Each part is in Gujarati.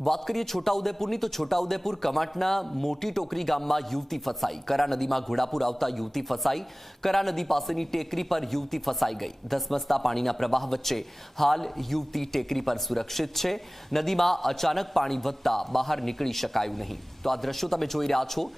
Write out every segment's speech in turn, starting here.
વાત કરીએ છોટાઉદેપુરની, તો છોટાઉદેપુર કમાટના મોટી ટોકરી ગામમાં યુવતી ફસાઈ. કરા નદીમાં ઘોડાપુર આવતા યુવતી ફસાઈ. કરા નદી પાસેની ટેકરી પર યુવતી ફસાઈ ગઈ. ધસમસતા પાણીના પ્રવાહ વચ્ચે હાલ યુવતી ટેકરી પર સુરક્ષિત છે. નદીમાં અચાનક પાણી વધતા બહાર નીકળી શકાયું નહીં. તો આ દ્રશ્યો તમે જોઈ રહ્યા છો.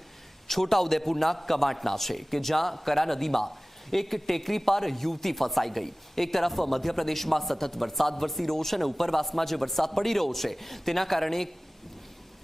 છોટાઉદેપુરના કમાટના છે, કે જ્યાં કરા નદીમાં એક ટેકરી પર યુવતી ફસાઈ ગઈ. એક તરફ મધ્યપ્રદેશમાં સતત વરસાદ વરસી રહ્યો છે અને ઉપરવાસમાં જે વરસાદ પડી રહ્યો છે, તેના કારણે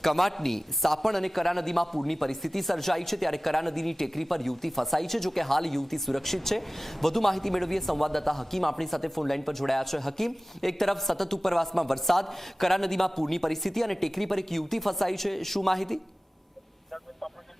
કમાટની સાપણ અને કરા નદીમાં પૂરની પરિસ્થિતિ સર્જાઈ છે. ત્યારે કરા નદીની ટેકરી પર યુવતી ફસાઈ છે જોકે હાલ યુવતી સુરક્ષિત છે. વધુ માહિતી મેળવીએ સંવાદદાતા હકીમ. આપણી સાથે ફોન લાઈન પર જોડાયા છે. હકીમ, એક તરફ સતત ઉપરવાસમાં વરસાદ, કરા નદીમાં પૂરની પરિસ્થિતિ અને ટેકરી પર એક યુવતી ફસાઈ છે. શું માહિતી?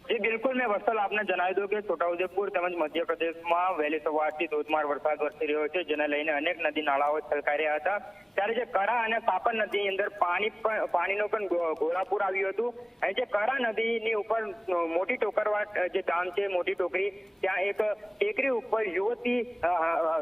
જી બિલકુલ મેં વત્સલ આપને જણાવી દઉં કે છોટાઉદેપુર તેમજ મધ્યપ્રદેશમાં વહેલી સવારથી ધોધમાર વરસાદ વરસી રહ્યો છે જેને લઈને અનેક નદી નાળાઓ છલકાઈ રહ્યા હતા. ત્યારે જે કરા અને પાપર નદીની અંદર પાણી પણ પાણીનો પણ ગો- આવ્યું હતું. અને જે કરા નદીની ઉપર મોટી ટોકરવાટ જે ગામ છે મોટી ટોકરી ત્યાં એક ટેકરી ઉપર યુવતી અ, અ,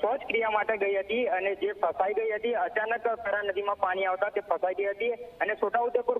શૌચ ક્રિયા માટે ગઈ હતી અને જે ફસાઈ ગઈ હતી અચાનક કરા નદીમાં પાણી આવતા તે ફસાઈ ગઈ હતી અને છોટાઉદેપુર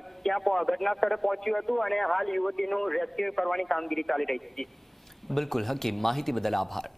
ત્યાં ઘટના સ્થળે પહોંચ્યું હતું અને હાલ યુવતીનું રેસ્ક્યુ કરવાની કામગીરી ચાલી રહી છે. બિલકુલ, હકીમ, માહિતી બદલ આભાર.